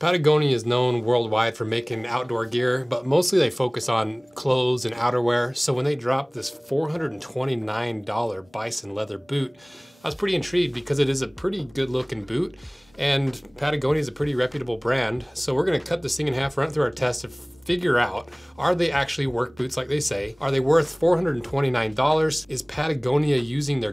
Patagonia is known worldwide for making outdoor gear, but mostly they focus on clothes and outerwear. So when they dropped this $429 bison leather boot, I was pretty intrigued because it is a pretty good looking boot and Patagonia is a pretty reputable brand. So we're gonna cut this thing in half, run through our test of figure out, are they actually work boots like they say? Are they worth $429? Is Patagonia using their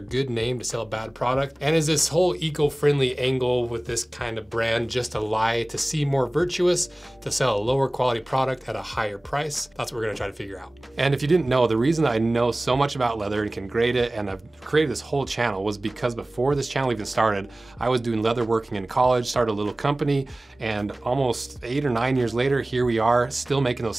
good name to sell a bad product? And is this whole eco-friendly angle with this kind of brand just a lie to seem more virtuous, to sell a lower quality product at a higher price? That's what we're gonna try to figure out. And if you didn't know, the reason I know so much about leather and can grade it and I've created this whole channel was because before this channel even started, I was doing leather working in college, started a little company, and almost eight or nine years later, here we are, still making those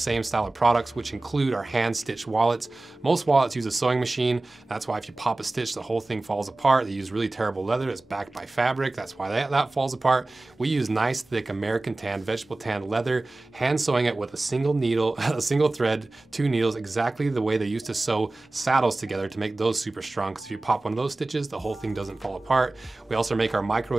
same style of products, which include our hand-stitched wallets. Most wallets use a sewing machine. That's why if you pop a stitch, the whole thing falls apart. They use really terrible leather that's backed by fabric. That's why that, that falls apart. We use nice, thick American tan, vegetable tan leather, hand sewing it with a single needle, a single thread, two needles, exactly the way they used to sew saddles together to make those super strong. Because if you pop one of those stitches, the whole thing doesn't fall apart. We also make our micro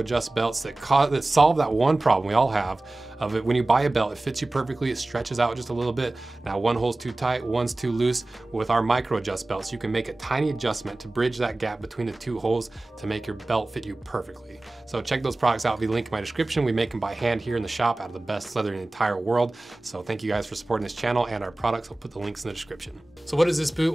adjust belts that, that solve that one problem we all have of it. When you buy a belt, it fits you perfectly. It stretches out just a little bit. Now one hole's too tight, one's too loose. With our micro adjust belts, you can make a tiny adjustment to bridge that gap between the two holes to make your belt fit you perfectly. So check those products out via link in my description. We make them by hand here in the shop out of the best leather in the entire world. So thank you guys for supporting this channel and our products. I'll put the links in the description. So what is this boot?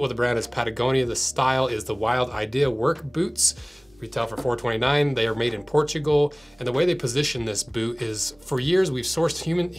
Well, the brand is Patagonia. The style is the Wild Idea Work Boots retail for 429. They are made in Portugal. And the way they position this boot is for years we've sourced human,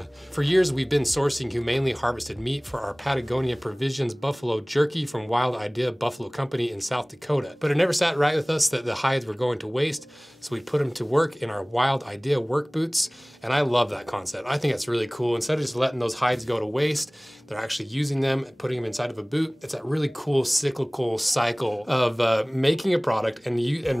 for years we've been sourcing humanely harvested meat for our Patagonia Provisions buffalo jerky from Wild Idea Buffalo Company in South Dakota. But it never sat right with us that the hides were going to waste. So we put them to work in our Wild Idea work boots. And I love that concept. I think it's really cool. Instead of just letting those hides go to waste, they're actually using them, and putting them inside of a boot. It's that really cool cyclical cycle of uh, making a product and, you, and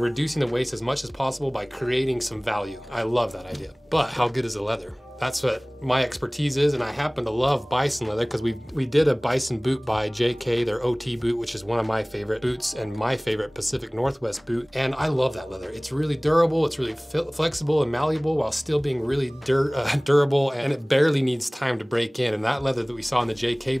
reducing the waste as much as possible by creating some value. I love that idea. But how good is the leather? That's what my expertise is, and I happen to love bison leather because we we did a bison boot by JK, their OT boot, which is one of my favorite boots and my favorite Pacific Northwest boot, and I love that leather. It's really durable, it's really flexible and malleable while still being really uh, durable, and it barely needs time to break in. And that leather that we saw in the JK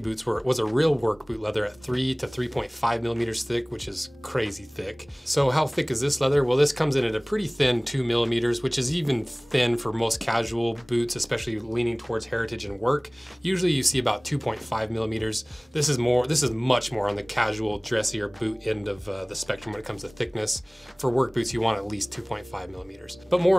boots were was a real work boot leather at three to 3.5 millimeters thick, which is crazy thick. So how thick is this leather? Well, this comes in at a pretty thin two millimeters, which is even thin for most casual boots, especially especially leaning towards heritage and work. Usually you see about 2.5 millimeters. This is more, this is much more on the casual, dressier boot end of uh, the spectrum when it comes to thickness. For work boots, you want at least 2.5 millimeters. But more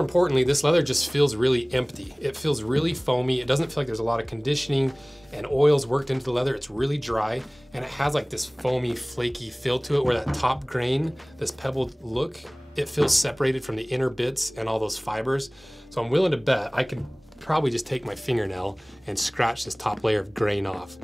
importantly, this leather just feels really empty. It feels really foamy. It doesn't feel like there's a lot of conditioning and oils worked into the leather. It's really dry and it has like this foamy, flaky feel to it where that top grain, this pebbled look, it feels separated from the inner bits and all those fibers. So I'm willing to bet I could probably just take my fingernail and scratch this top layer of grain off.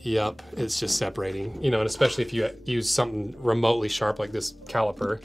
Yep, it's just separating, you know, and especially if you use something remotely sharp like this caliper.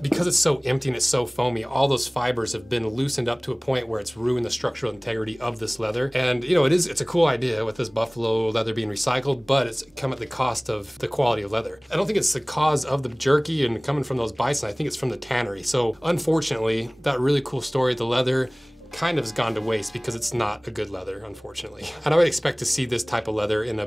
Because it's so empty and it's so foamy, all those fibers have been loosened up to a point where it's ruined the structural integrity of this leather. And you know, it is it's a cool idea with this buffalo leather being recycled, but it's come at the cost of the quality of leather. I don't think it's the cause of the jerky and coming from those bison, I think it's from the tannery. So unfortunately, that really cool story, the leather kind of has gone to waste because it's not a good leather, unfortunately. And I would expect to see this type of leather in a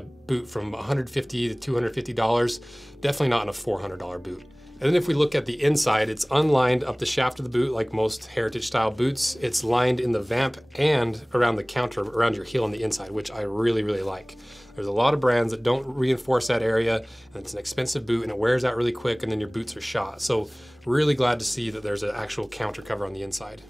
boot from 150 to $250, definitely not in a $400 boot. And then if we look at the inside, it's unlined up the shaft of the boot like most heritage style boots. It's lined in the vamp and around the counter, around your heel on the inside, which I really, really like. There's a lot of brands that don't reinforce that area and it's an expensive boot and it wears out really quick and then your boots are shot. So really glad to see that there's an actual counter cover on the inside.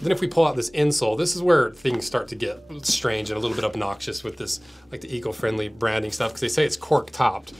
Then if we pull out this insole, this is where things start to get strange and a little bit obnoxious with this, like the eco-friendly branding stuff, because they say it's cork topped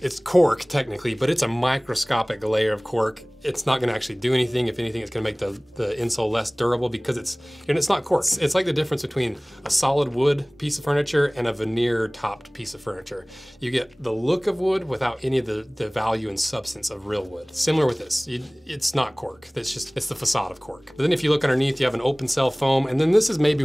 it's cork technically, but it's a microscopic layer of cork. It's not gonna actually do anything. If anything, it's gonna make the, the insole less durable because it's, and it's not cork. It's like the difference between a solid wood piece of furniture and a veneer topped piece of furniture. You get the look of wood without any of the, the value and substance of real wood. Similar with this, it's not cork. It's just, it's the facade of cork. But then if you look underneath, you have an open cell foam. And then this is maybe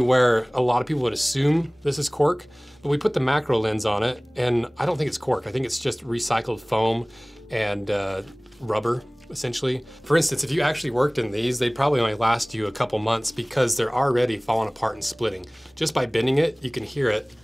where a lot of people would assume this is cork, but we put the macro lens on it and I don't think it's cork. I think it's just recycled foam and uh, rubber essentially. For instance, if you actually worked in these, they'd probably only last you a couple months because they're already falling apart and splitting. Just by bending it, you can hear it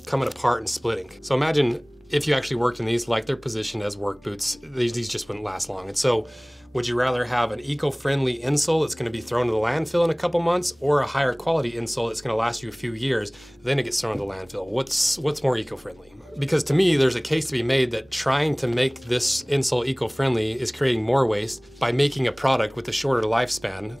coming apart and splitting. So imagine if you actually worked in these, like they're positioned as work boots, these, these just wouldn't last long. And so would you rather have an eco-friendly insole that's gonna be thrown to the landfill in a couple months or a higher quality insole that's gonna last you a few years, then it gets thrown to the landfill? What's, what's more eco-friendly? Because to me, there's a case to be made that trying to make this insole eco-friendly is creating more waste by making a product with a shorter lifespan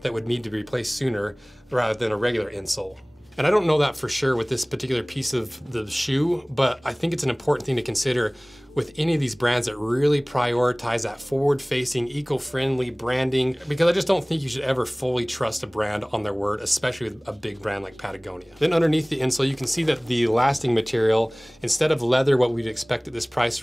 that would need to be replaced sooner rather than a regular insole. And I don't know that for sure with this particular piece of the shoe, but I think it's an important thing to consider with any of these brands that really prioritize that forward-facing, eco-friendly branding, because I just don't think you should ever fully trust a brand on their word, especially with a big brand like Patagonia. Then underneath the insole, you can see that the lasting material, instead of leather, what we'd expect at this price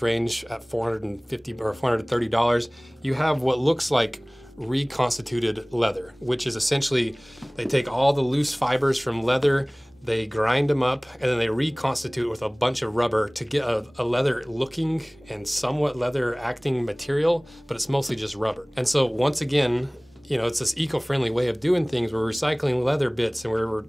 range at 450 or $430, you have what looks like reconstituted leather, which is essentially they take all the loose fibers from leather, they grind them up, and then they reconstitute with a bunch of rubber to get a, a, leather looking and somewhat leather acting material, but it's mostly just rubber. And so once again, you know, it's this eco-friendly way of doing things. We're recycling leather bits and we're,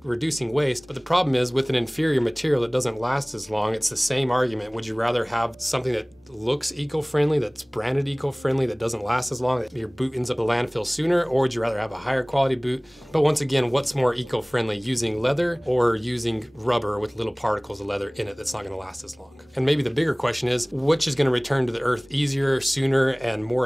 reducing waste. But the problem is with an inferior material that doesn't last as long, it's the same argument. Would you rather have something that looks eco-friendly, that's branded eco-friendly, that doesn't last as long, that your boot ends up in landfill sooner, or would you rather have a higher quality boot? But once again, what's more eco-friendly, using leather or using rubber with little particles of leather in it that's not gonna last as long? And maybe the bigger question is, which is gonna return to the earth easier, sooner, and more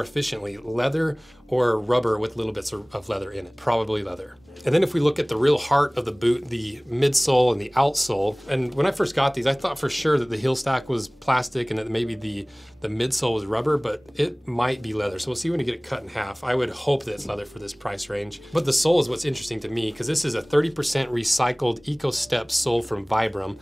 efficiently, leather or rubber with little bits of leather in it? Probably leather. And then if we look at the real heart of the boot, the midsole and the outsole, and when I first got these, I thought for sure that the heel stack was plastic and that maybe the, the midsole was rubber, but it might be leather. So we'll see when you get it cut in half. I would hope that it's leather for this price range. But the sole is what's interesting to me because this is a 30% recycled EcoStep sole from Vibram,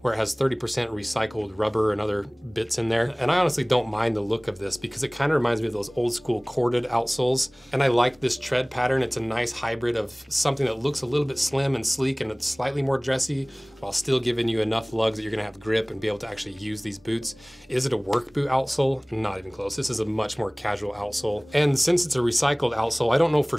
where it has 30% recycled rubber and other bits in there. And I honestly don't mind the look of this because it kind of reminds me of those old school corded outsoles. And I like this tread pattern. It's a nice hybrid of something that looks a little bit slim and sleek and it's slightly more dressy while still giving you enough lugs that you're gonna have grip and be able to actually use these boots. Is it a work boot outsole? Not even close. This is a much more casual outsole. And since it's a recycled outsole, I don't know for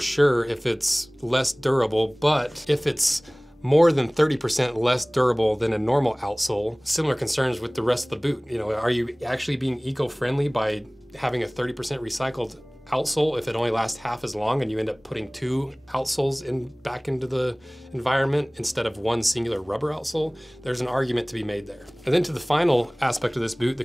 sure if it's less durable, but if it's more than 30% less durable than a normal outsole. Similar concerns with the rest of the boot. You know, are you actually being eco-friendly by having a 30% recycled outsole if it only lasts half as long and you end up putting two outsoles in back into the environment instead of one singular rubber outsole, there's an argument to be made there. And then to the final aspect of this boot, the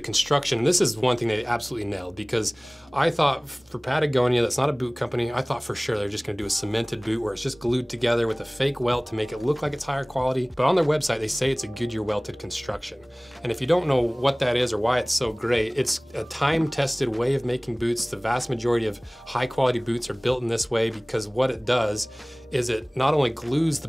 construction. This is one thing they absolutely nailed because I thought for Patagonia, that's not a boot company, I thought for sure they're just gonna do a cemented boot where it's just glued together with a fake welt to make it look like it's higher quality. But on their website, they say it's a Goodyear welted construction. And if you don't know what that is or why it's so great, it's a time-tested way of making boots. The vast majority of high quality boots are built in this way because what it does is it not only glues the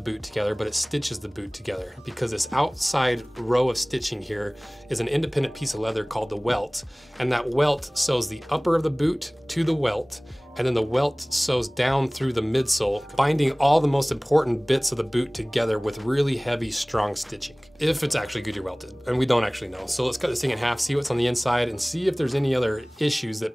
boot together, but it stitches the boot together because this outside row of stitching here is an independent piece of leather called the welt. And that welt sews the upper of the boot to the welt and then the welt sews down through the midsole, binding all the most important bits of the boot together with really heavy, strong stitching. If it's actually Goodyear welted, and we don't actually know. So let's cut this thing in half, see what's on the inside, and see if there's any other issues that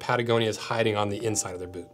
Patagonia is hiding on the inside of their boot.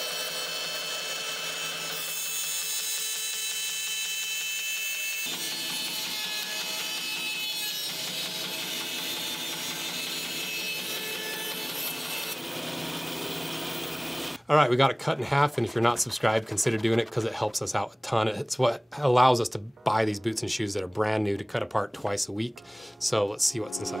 All right, we got it cut in half, and if you're not subscribed, consider doing it because it helps us out a ton. It's what allows us to buy these boots and shoes that are brand new to cut apart twice a week. So let's see what's inside.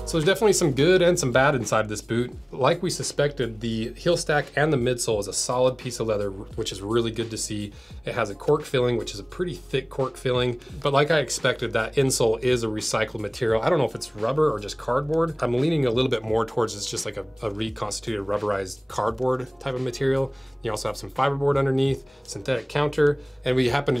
So there's definitely some good and some bad inside this boot. Like we suspected, the heel stack and the midsole is a solid piece of leather, which is really good to see. It has a cork filling, which is a pretty thick cork filling. But like I expected, that insole is a recycled material. I don't know if it's rubber or just cardboard. I'm leaning a little bit more towards it's just like a, a reconstituted rubberized cardboard type of material. You also have some fiberboard underneath, synthetic counter, and we happen to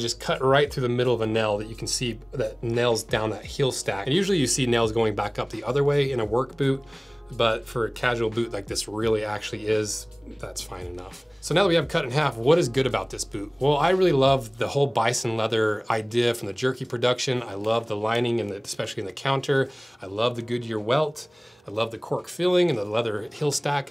just cut right through the middle of a nail that you can see that nails down that heel stack. And usually you see nails going back up the other way in a work boot, but for a casual boot like this really actually is, that's fine enough. So now that we have cut in half, what is good about this boot? Well, I really love the whole bison leather idea from the jerky production. I love the lining and especially in the counter. I love the Goodyear welt. I love the cork filling and the leather heel stack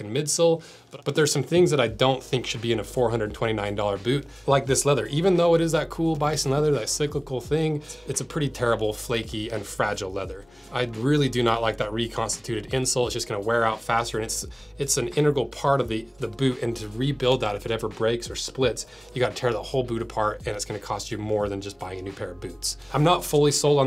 and midsole, but, but there's some things that I don't think should be in a $429 boot, like this leather. Even though it is that cool bison leather, that cyclical thing, it's a pretty terrible, flaky, and fragile leather. I really do not like that reconstituted insole. It's just gonna wear out faster, and it's it's an integral part of the, the boot, and to rebuild that, if it ever breaks or splits, you gotta tear the whole boot apart, and it's gonna cost you more than just buying a new pair of boots. I'm not fully sold on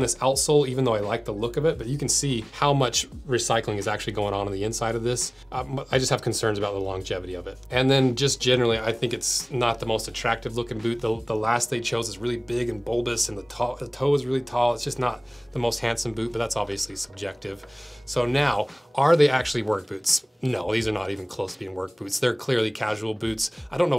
this outsole, even though I like the look of it, but you can see how much recycling is actually going on on the inside of this. Um, I just have concerns about the longevity of it. And then just generally, I think it's not the most attractive looking boot. The, the last they chose is really big and bulbous and the, the toe is really tall. It's just not the most handsome boot, but that's obviously subjective. So now, are they actually work boots? No, these are not even close to being work boots. They're clearly casual boots. I don't know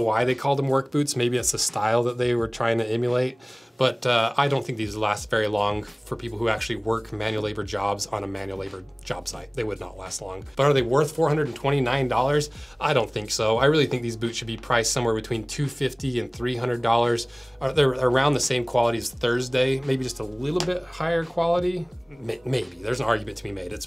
why they called them work boots. Maybe it's the style that they were trying to emulate, but uh, I don't think these last very long for people who actually work manual labor jobs on a manual labor job site. They would not last long. But are they worth $429? I don't think so. I really think these boots should be priced somewhere between 250 and $300. They're around the same quality as Thursday, maybe just a little bit higher quality. Maybe, there's an argument to be made. It's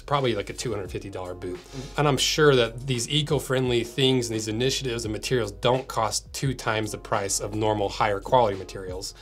probably like a $250 boot. And I'm sure that these eco-friendly things and these initiatives and materials don't cost two times the price of normal higher quality materials.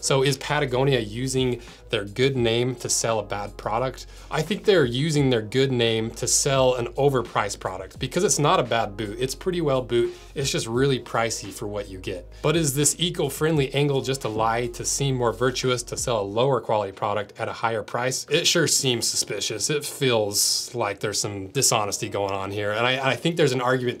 So is Patagonia using their good name to sell a bad product? I think they're using their good name to sell an overpriced product because it's not a bad boot. It's pretty well boot. It's just really pricey for what you get. But is this eco-friendly angle just a lie to seem more virtuous to sell a lower quality product at a higher price? It sure seems suspicious. It feels like there's some dishonesty going on here. And I, I think there's an argument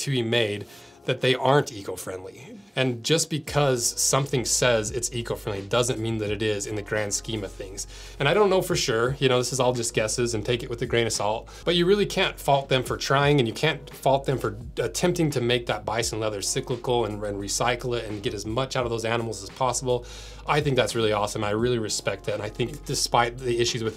to be made that they aren't eco-friendly. And just because something says it's eco-friendly doesn't mean that it is in the grand scheme of things. And I don't know for sure, you know, this is all just guesses and take it with a grain of salt, but you really can't fault them for trying and you can't fault them for attempting to make that bison leather cyclical and, and recycle it and get as much out of those animals as possible. I think that's really awesome. I really respect that. And I think despite the issues with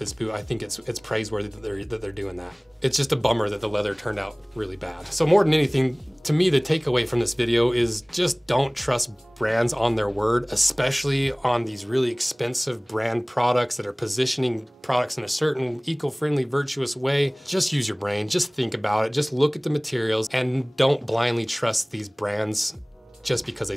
this boot, I think it's it's praiseworthy that they're, that they're doing that. It's just a bummer that the leather turned out really bad. So more than anything, to me, the takeaway from this video is just don't trust brands on their word, especially on these really expensive brand products that are positioning products in a certain eco-friendly, virtuous way. Just use your brain, just think about it, just look at the materials and don't blindly trust these brands just because they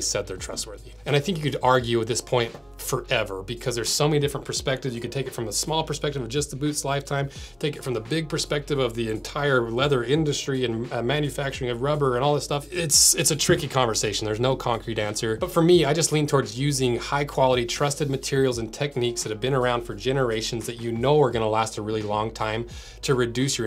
said they're trustworthy. And I think you could argue at this point forever because there's so many different perspectives. You could take it from the small perspective of just the boot's lifetime, take it from the big perspective of the entire leather industry and uh, manufacturing of rubber and all this stuff. It's, it's a tricky conversation. There's no concrete answer. But for me, I just lean towards using high quality, trusted materials and techniques that have been around for generations that you know are gonna last a really long time to reduce your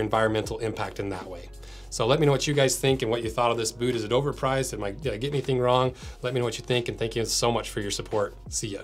environmental impact in that way. So let me know what you guys think and what you thought of this boot. Is it overpriced? Am I, did I get anything wrong? Let me know what you think and thank you so much for your support. See ya.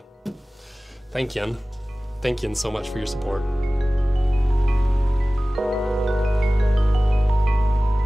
Thank you. Thank you so much for your support.